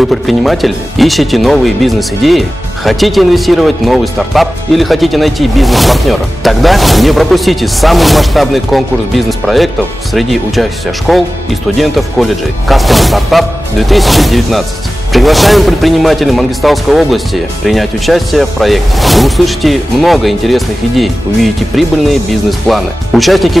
Вы предприниматель? Ищете новые бизнес-идеи? Хотите инвестировать в новый стартап или хотите найти бизнес-партнера? Тогда не пропустите самый масштабный конкурс бизнес-проектов среди учащихся школ и студентов колледжей Каспин Стартап 2019. Приглашаем предпринимателей Мангистауской области принять участие в проекте. Вы услышите много интересных идей, увидите прибыльные бизнес-планы. Участники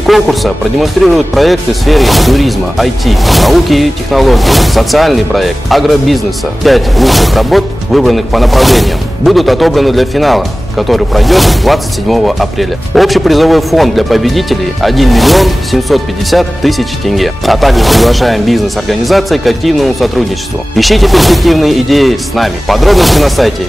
конкурса продемонстрируют проекты в сфере туризма, IT, науки и технологий, социальный проект, агробизнеса. Пять лучших работ, выбранных по направлениям, будут отобраны для финала, который пройдет 27 апреля. Общий призовой фонд для победителей 1 миллион 750 тысяч тенге. А также приглашаем бизнес-организации к активному сотрудничеству. Ищите перспективные идеи с нами. Подробности на сайте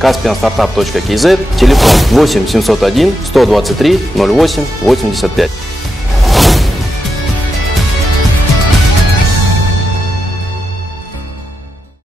caspianstartup.kz, телефон 8 701 123 08 85.